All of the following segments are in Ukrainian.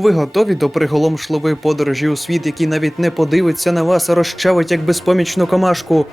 Ви готові до приголомшливої подорожі у світ, який навіть не подивиться на вас, а розчавить як безпомічну комашку.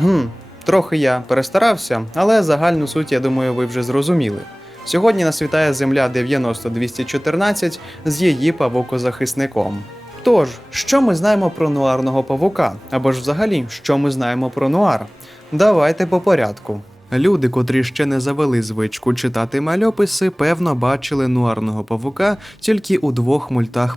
Гм, трохи я перестарався, але загальну суть, я думаю, ви вже зрозуміли. Сьогодні нас вітає Земля 90214 з її павукозахисником. Тож, що ми знаємо про нуарного павука? Або ж взагалі, що ми знаємо про нуар? Давайте по порядку. Люди, котрі ще не завели звичку читати мальописи, певно бачили нуарного павука тільки у двох мультах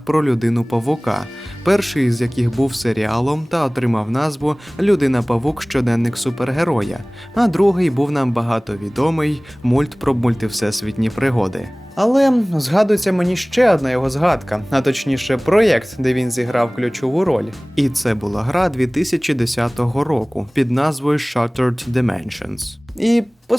про людину павука. Перший з яких був серіалом та отримав назву Людина павук щоденник супергероя, а другий був нам багато відомий мульт про мультивсесвітні пригоди. Але згадується мені ще одна його згадка, а точніше проєкт, де він зіграв ключову роль. І це була гра 2010 року під назвою Shattered Dimensions. І по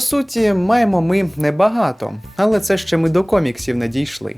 суті, маємо ми небагато, але це ще ми до коміксів не дійшли.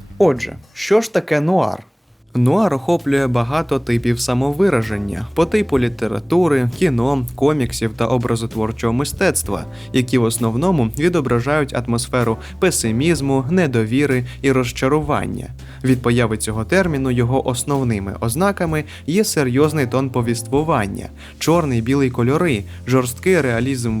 Отже, що ж таке нуар? Нуар охоплює багато типів самовираження по типу літератури, кіно, коміксів та образотворчого мистецтва, які в основному відображають атмосферу песимізму, недовіри і розчарування. Від появи цього терміну його основними ознаками є серйозний тон повіствування, чорний білий кольори, жорсткий реалізм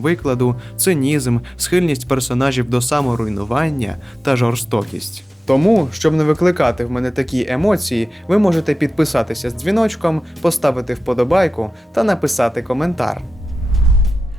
викладу, цинізм, схильність персонажів до саморуйнування та жорстокість. Тому, щоб не викликати в мене такі емоції, ви можете підписатися з дзвіночком, поставити вподобайку та написати коментар.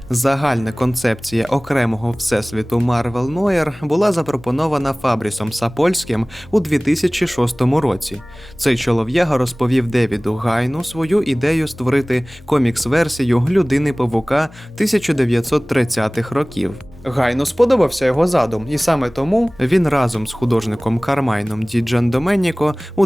Загальна концепція окремого всесвіту Marvel Noir була запропонована Фабрісом Сапольським у 2006 році. Цей чолов'яга розповів Девіду Гайну свою ідею створити комікс-версію людини павука 1930-х років. Гайну сподобався його задум, і саме тому він разом з художником Кармайном Ді Джан Доменіко у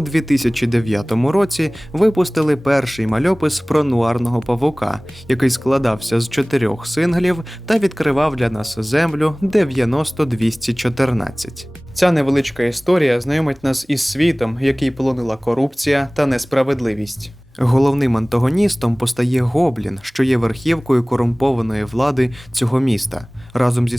2009 році випустили перший мальопис про нуарного павука, який складався з чотирьох синглів та відкривав для нас землю 90-214. Ця невеличка історія знайомить нас із світом, який полонила корупція та несправедливість. Головним антагоністом постає Гоблін, що є верхівкою корумпованої влади цього міста. Разом зі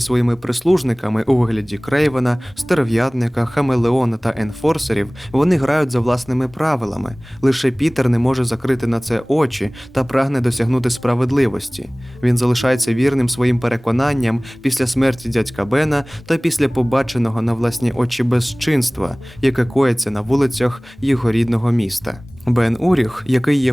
своїми прислужниками у вигляді Крейвена, стерв'ятника, Хамелеона та енфорсерів вони грають за власними правилами. Лише Пітер не може закрити на це очі та прагне досягнути справедливості. Він залишається вірним своїм переконанням після смерті дядька Бена та після побаченого на власні очі безчинства, яке коїться на вулицях його рідного міста. Бен Уріх, який є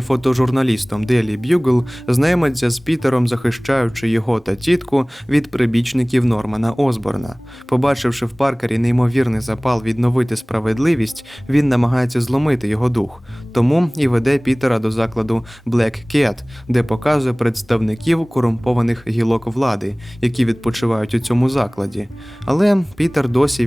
фотожурналістом Daily Bugle, знайомиться з Пітером, захищаючи його та тітку від прибічників Нормана Осборна. Побачивши в Паркері неймовірний запал відновити справедливість, він намагається зломити його дух. Тому і веде Пітера до закладу Black Cat, де показує представників корумпованих гілок влади, які відпочивають у цьому закладі. Але Пітер досі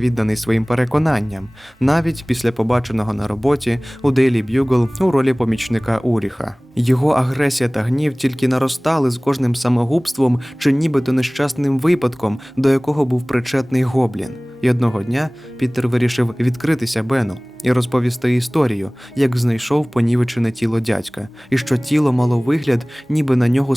відданий своїм переконанням, навіть після побаченого на роботі у Daily Bugle у ролі помічника Уріха. Його агресія та гнів тільки наростали з кожним самогубством чи нібито нещасним випадком, до якого був причетний гоблін. І одного дня Пітер вирішив відкритися Бену і розповісти історію, як знайшов понівечене тіло дядька, і що тіло мало вигляд, ніби на нього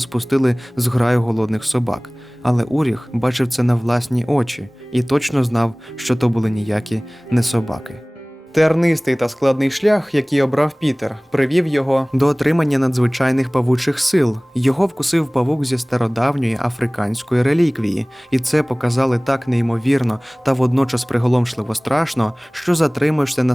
спустили зграю голодних собак. Але Уріх бачив це на власні очі і точно знав, що то були ніякі не собаки. Тернистий та складний шлях, який обрав Пітер, привів його до отримання надзвичайних павучих сил. Його вкусив павук зі стародавньої африканської реліквії, і це показали так неймовірно та водночас приголомшливо страшно, що затримуєшся на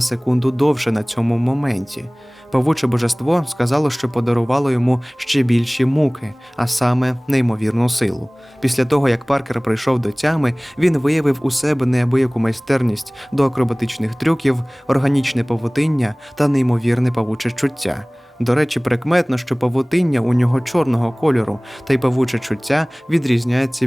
секунду довше на цьому моменті. Павуче божество сказало, що подарувало йому ще більші муки, а саме неймовірну силу. Після того, як Паркер прийшов до тями, він виявив у себе неабияку майстерність до акробатичних трюків, органічне павутиння та неймовірне павуче чуття. До речі, прикметно, що павутиння у нього чорного кольору, та й павуче чуття відрізняється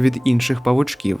від інших павучків.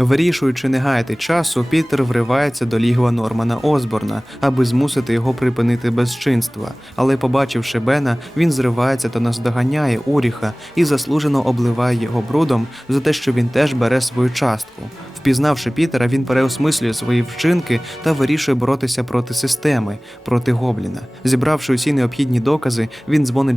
Вирішуючи не гаяти часу, Пітер вривається до лігва Нормана Осборна, аби змусити його припинити безчинства. Але, побачивши Бена, він зривається та наздоганяє Уріха і заслужено обливає його брудом за те, що він теж бере свою частку. Впізнавши Пітера, він переосмислює свої вчинки та вирішує боротися проти системи, проти Гобліна. Зібравши усі необхідні докази, він дзвонить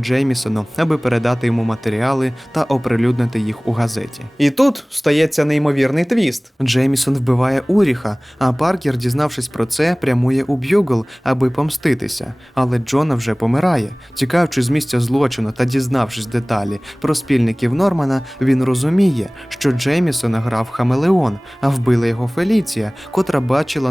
Джеймісону, аби передати йому матеріали та оприлюднити їх у газеті. І тут стається неймовірний твіст. Твіст. Джеймісон вбиває Уріха, а Паркер, дізнавшись про це, прямує у Б'югл, аби помститися. Але Джона вже помирає. Тікаючи з місця злочину та дізнавшись деталі про спільників Нормана, він розуміє, що Джеймісона грав Хамелеон, а вбила його Феліція, котра бачила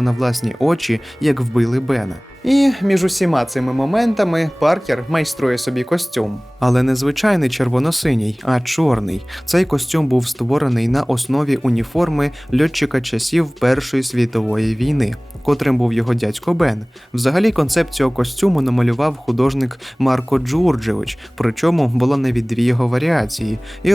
на власні очі, як вбили Бена. І між усіма цими моментами Паркер майструє собі костюм. Але не звичайний червоно-синій, а чорний. Цей костюм був створений на основі уніформи льотчика часів Першої світової війни, котрим був його дядько Бен. Взагалі концепцію костюму намалював художник Марко Джурджевич, причому було навіть дві його варіації, і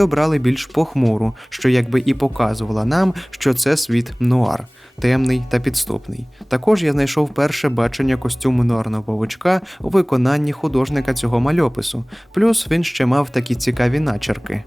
обрали більш похмуру, що якби і показувала нам, що це світ нуар темний та підступний. Також я знайшов перше бачення костюму норного павучка у виконанні художника цього мальопису, плюс він ще мав такі цікаві начерки.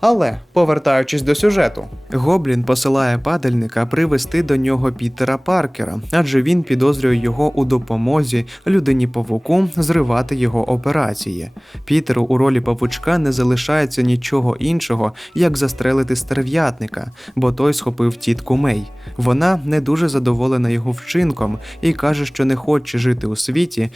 Але, повертаючись до сюжету, Гоблін посилає падальника привести до нього Пітера Паркера, адже він підозрює його у допомозі людині павуку зривати його операції. Пітеру у ролі павучка не залишається нічого іншого, як застрелити стерв'ятника, бо той схопив тітку Мей. Вона не дуже задоволена його вчинком і каже, що не хоче жити у світі,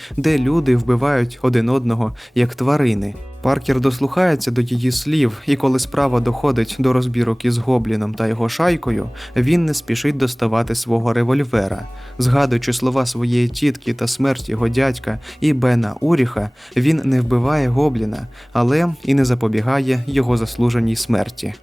де люди вбивають один одного як тварини. Паркер дослухається до її слів, і коли справа доходить до розбірок із гобліном та його шайкою, він не спішить доставати свого револьвера. Згадуючи слова своєї тітки та смерть його дядька і Бена Уріха, він не вбиває гобліна, але і не запобігає його заслуженій смерті.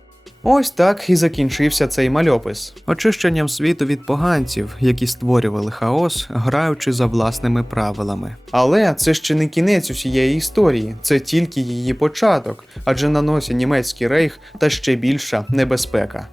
Ось так і закінчився цей мальопис. Очищенням світу від поганців, які створювали хаос, граючи за власними правилами. Але це ще не кінець усієї історії, це тільки її початок, адже на носі німецький рейх та ще більша небезпека.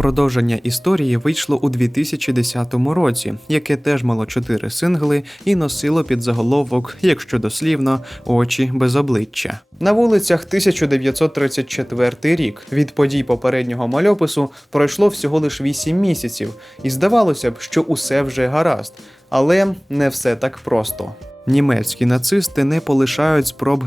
Продовження історії вийшло у 2010 році, яке теж мало чотири сингли і носило під заголовок, якщо дослівно, очі без обличчя. На вулицях 1934 рік від подій попереднього мальопису пройшло всього лиш 8 місяців, і здавалося б, що усе вже гаразд, але не все так просто. Німецькі нацисти не полишають спроб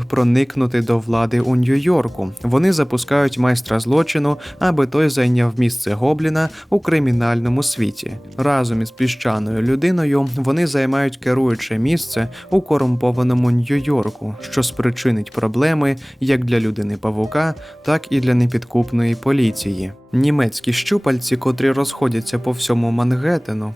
проникнути до влади у Нью-Йорку. Вони запускають майстра злочину, аби той зайняв місце Гобліна у кримінальному світі. Разом із піщаною людиною вони займають керуюче місце у корумпованому Нью-Йорку, що спричинить проблеми як для людини павука, так і для непідкупної поліції. Німецькі щупальці, котрі розходяться по всьому Мангеттену,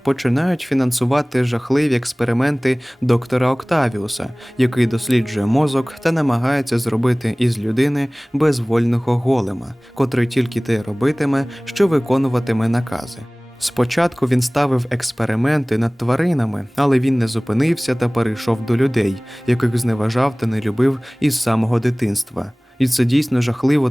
починають фінансувати жахливі експерименти доктора Октавіуса, який досліджує мозок та намагається зробити із людини безвольного голема, котрий тільки те робитиме, що виконуватиме накази. Спочатку він ставив експерименти над тваринами, але він не зупинився та перейшов до людей, яких зневажав та не любив із самого дитинства і це дійсно жахливо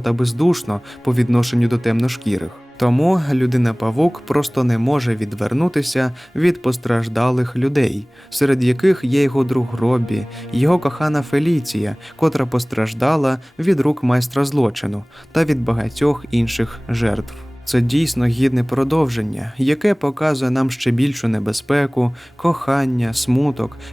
та бездушно по відношенню до темношкірих. Тому людина-павук просто не може відвернутися від постраждалих людей, серед яких є його друг Робі, його кохана Феліція, котра постраждала від рук майстра злочину та від багатьох інших жертв. Це дійсно гідне продовження, яке показує нам ще більшу небезпеку, кохання, смуток,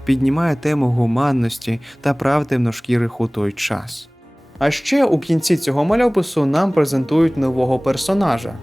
піднімає тему гуманності та прав темношкірих у той час. А ще у кінці цього мальопису нам презентують нового персонажа.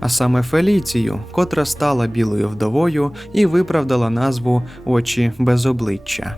А саме Феліцію, котра стала білою вдовою і виправдала назву Очі без обличчя.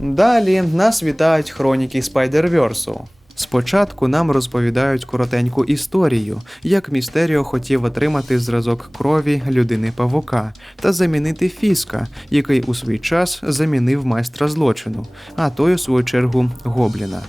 Далі нас вітають хроніки Спайдерверсу. Спочатку нам розповідають коротеньку історію, як Містеріо хотів отримати зразок крові людини павука та замінити Фіска, який у свій час замінив майстра злочину, а той, у свою чергу, Гобліна.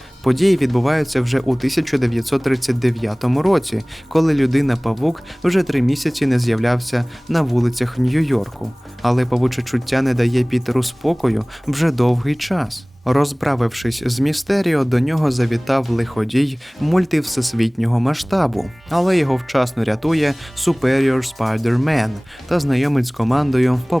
Події відбуваються вже у 1939 році, коли людина-павук вже три місяці не з'являвся на вулицях Нью-Йорку. Але павуче чуття не дає Пітеру спокою вже довгий час. Розправившись з містеріо, до нього завітав лиходій мультивсесвітнього масштабу, але його вчасно рятує Superior Spider-Man та знайомить з командою по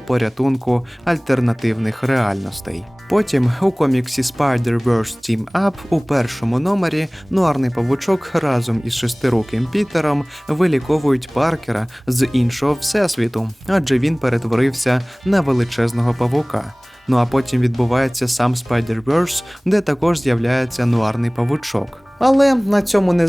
порятунку альтернативних реальностей. Потім у коміксі Spider-Verse Team Up у першому номері нуарний павучок разом із шестируким Пітером виліковують Паркера з іншого всесвіту, адже він перетворився на величезного павука. Ну а потім відбувається сам Spider-Verse, де також з'являється нуарний павучок. Але на цьому не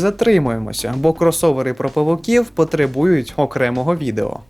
затримуємося, бо кросовери про павуків потребують окремого відео.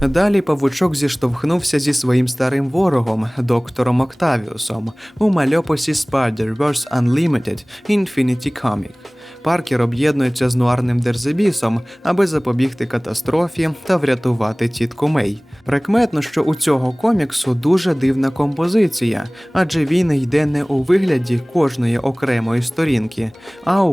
Далі павучок зіштовхнувся зі своїм старим ворогом, доктором Октавіусом, у мальописі Spider-Verse Unlimited Infinity Comic. Паркер об'єднується з нуарним Дерзебісом, аби запобігти катастрофі та врятувати тітку Мей. Прикметно, що у цього коміксу дуже дивна композиція, адже він йде не у вигляді кожної окремої сторінки, а у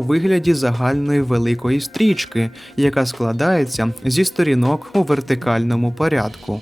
вигляді загальної великої стрічки, яка складається зі сторінок у вертикальному порядку.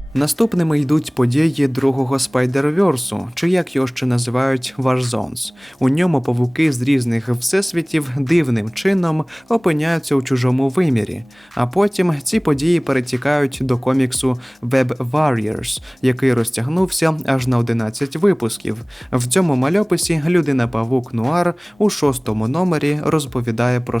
Наступними йдуть події другого Спайдерверсу, чи як його ще називають Warzons. У ньому павуки з різних всесвітів дивним чином опиняються у чужому вимірі. А потім ці події перетікають до коміксу Web Warriors, який розтягнувся аж на 11 випусків. В цьому мальописі людина Павук Нуар у шостому номері розповідає про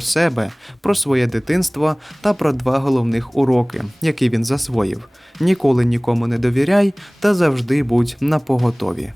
себе, про своє дитинство та про два головних уроки, які він засвоїв. Ніколи нікому не довіряй та завжди будь на поготові.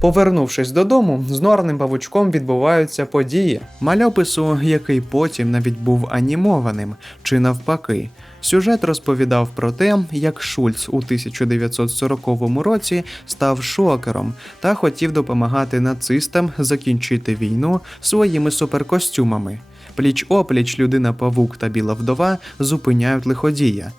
Повернувшись додому, з нуарним павучком відбуваються події, мальопису, який потім навіть був анімованим, чи навпаки. Сюжет розповідав про те, як Шульц у 1940 році став шокером та хотів допомагати нацистам закінчити війну своїми суперкостюмами. Пліч опліч людина Павук та Біла вдова зупиняють лиходія,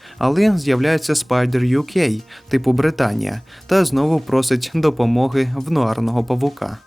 але з'являється Spider UK, типу Британія, та знову просить допомоги в нуарного павука.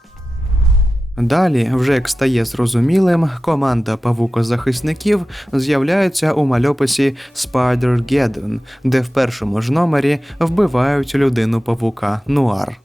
Далі, вже як стає зрозумілим, команда павукозахисників з'являється у мальописі Spider-Geddon, де в першому ж номері вбивають людину павука Нуар.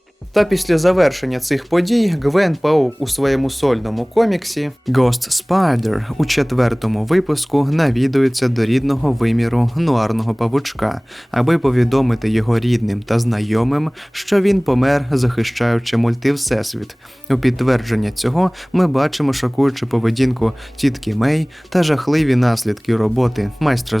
Та після завершення цих подій Гвен Паук у своєму сольному коміксі Ghost Spider у четвертому випуску навідується до рідного виміру нуарного павучка, аби повідомити його рідним та знайомим, що він помер, захищаючи мультивсесвіт. У підтвердження цього ми бачимо шокуючу поведінку тітки Мей та жахливі наслідки роботи майстра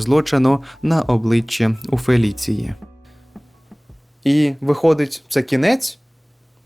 злочину на обличчі у Феліції. І виходить, це кінець?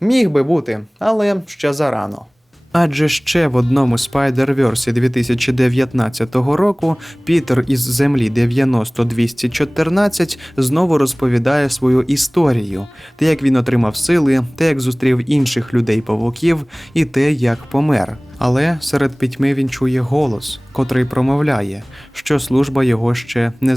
Міг би бути, але ще зарано. Адже ще в одному Spider-Verse 2019 року Пітер із Землі 90214 знову розповідає свою історію, те, як він отримав сили, те, як зустрів інших людей павуків, і те, як помер. Але серед пітьми він чує голос, котрий промовляє, що служба його ще не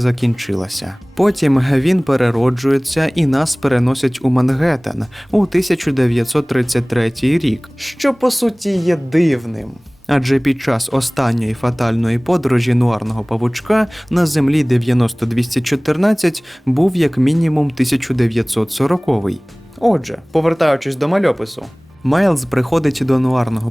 закінчилася. Потім він перероджується і нас переносять у Мангеттен у 1933 рік, що по суті є дивним. Адже під час останньої фатальної подорожі нуарного павучка на землі 90214 був як мінімум 1940-й. Отже, повертаючись до мальопису, Майлз приходить до нуарного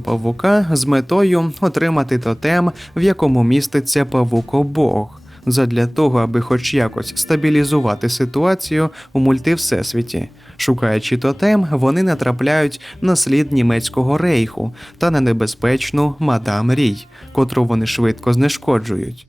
павука з метою отримати тотем, в якому міститься павукобог, задля того, аби хоч якось стабілізувати ситуацію у мультивсесвіті. Шукаючи тотем, вони натрапляють на слід німецького рейху та на небезпечну мадам Рій, котру вони швидко знешкоджують.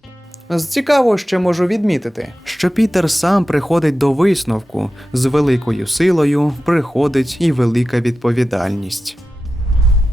З цікавого ще можу відмітити, що Пітер сам приходить до висновку з великою силою приходить і велика відповідальність.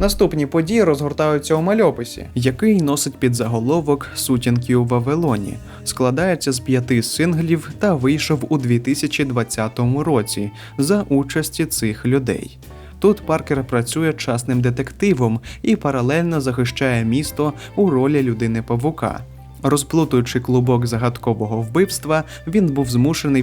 Наступні події розгортаються у мальописі, який носить під заголовок Сутінки у Вавилоні, складається з п'яти синглів та вийшов у 2020 році за участі цих людей. Тут Паркер працює частним детективом і паралельно захищає місто у ролі людини павука. Розплутуючи клубок загадкового вбивства, він був змушений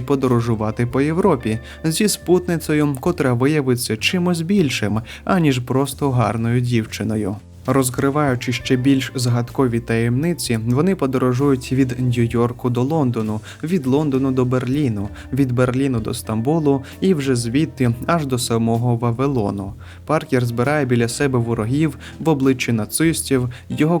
подорожувати по Європі зі спутницею, котра виявиться чимось більшим, аніж просто гарною дівчиною. Розкриваючи ще більш загадкові таємниці, вони подорожують від Нью-Йорку до Лондону, від Лондону до Берліну, від Берліну до Стамбулу і вже звідти аж до самого Вавилону. Паркер збирає біля себе ворогів в обличчі нацистів, його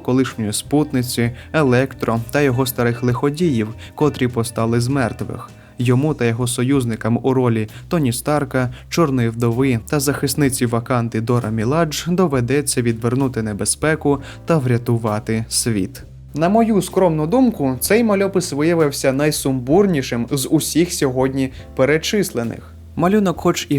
колишньої спутниці, електро та його старих лиходіїв, котрі постали з мертвих. Йому та його союзникам у ролі Тоні Старка, Чорної вдови та захисниці Ваканти Дора Міладж доведеться відвернути небезпеку та врятувати світ. На мою скромну думку, цей мальопис виявився найсумбурнішим з усіх сьогодні перечислених. Малюнок, хоч і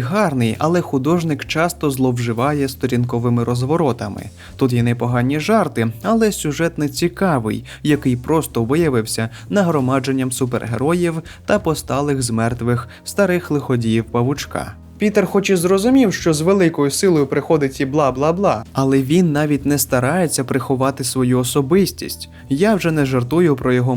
гарний, але художник часто зловживає сторінковими розворотами. Тут є непогані жарти, але сюжет не цікавий, який просто виявився нагромадженням супергероїв та посталих з мертвих старих лиходіїв павучка. Пітер, хоч і зрозумів, що з великою силою приходить і бла бла бла, але він навіть не старається приховати свою особистість. Я вже не жартую про його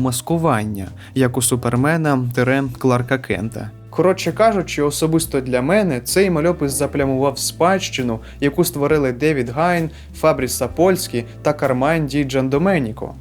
маскування, як у супермена Тере Кларка Кента. Коротше кажучи, особисто для мене цей мальопис заплямував спадщину, яку створили Девід Гайн, Фабріс Сапольський та Кармайн Ді Джандоменіко.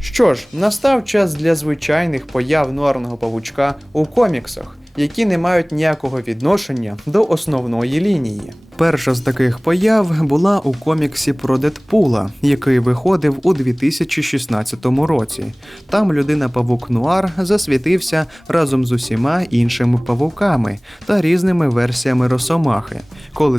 Що ж, настав час для звичайних появ нуарного павучка у коміксах, які не мають ніякого відношення до основної лінії. Перша з таких появ була у коміксі про Дедпула, який виходив у 2016 році. Там людина павук Нуар засвітився разом з усіма іншими павуками та різними версіями Росомахи, коли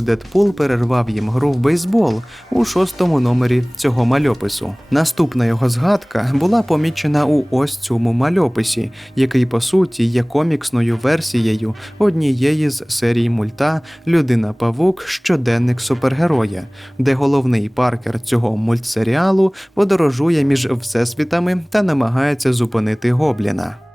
Дедпул перервав їм гру в бейсбол у шостому номері цього мальопису. Наступна його згадка була помічена у ось цьому мальописі, який по суті є коміксною версією однієї з серій мульта Людина Павук щоденник супергероя, де головний паркер цього мультсеріалу подорожує між всесвітами та намагається зупинити гобліна.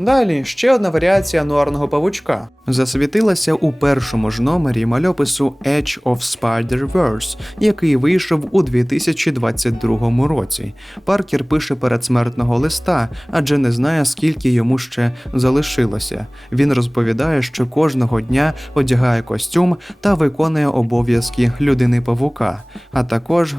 Далі ще одна варіація нуарного павучка. Засвітилася у першому ж номері мальопису Edge of Spider-Verse, який вийшов у 2022 році. Паркер пише передсмертного листа, адже не знає, скільки йому ще залишилося. Він розповідає, що кожного дня одягає костюм та виконує обов'язки людини павука, а також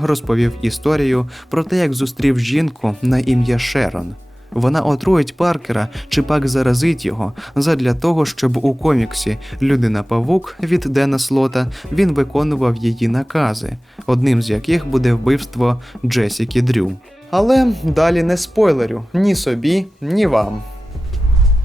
розповів історію про те, як зустрів жінку на ім'я Шерон. Вона отруїть Паркера чи пак заразить його задля того, щоб у коміксі Людина Павук від Дена Слота він виконував її накази, одним з яких буде вбивство Джесіки Дрю. Але далі не спойлерю ні собі, ні вам.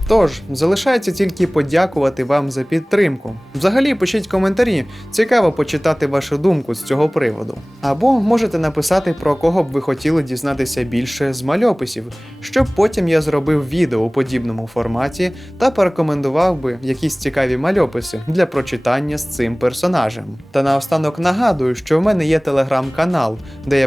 Тож, залишається тільки подякувати вам за підтримку. Взагалі пишіть коментарі, цікаво почитати вашу думку з цього приводу. Або можете написати про кого б ви хотіли дізнатися більше з мальописів, щоб потім я зробив відео у подібному форматі та порекомендував би якісь цікаві мальописи для прочитання з цим персонажем. Та наостанок нагадую, що в мене є телеграм-канал, де я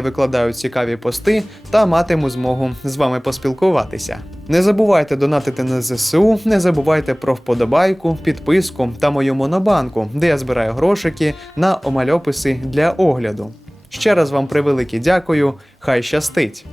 викладаю цікаві пости та матиму змогу з вами поспілкуватися. Не забувайте донатити на ЗСУ, не забувайте про вподобайку, підписку та мою монобанку, де я збираю грошики на омальописи для огляду. Ще раз вам превелике дякую, хай щастить!